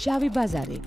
შავი ბაზარი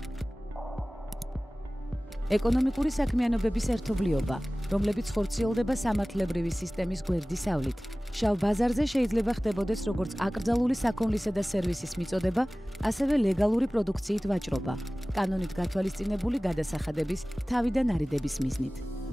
ეკონომიკური საქმიანობების ერთობლიობა, რომლებიც ხორციელდება სამართლებრივი სისტემის გვერდისავლით. შავ ბაზარზე შეიძლება ხდებოდეს როგორც აკრძალული საქონლისა და სერვისის მიწოდება, ასევე ლეგალური პროდუქციით ვაჭრობა, კანონით გათვალისწინებული გადასახადების თავიდან არიდების მიზნით.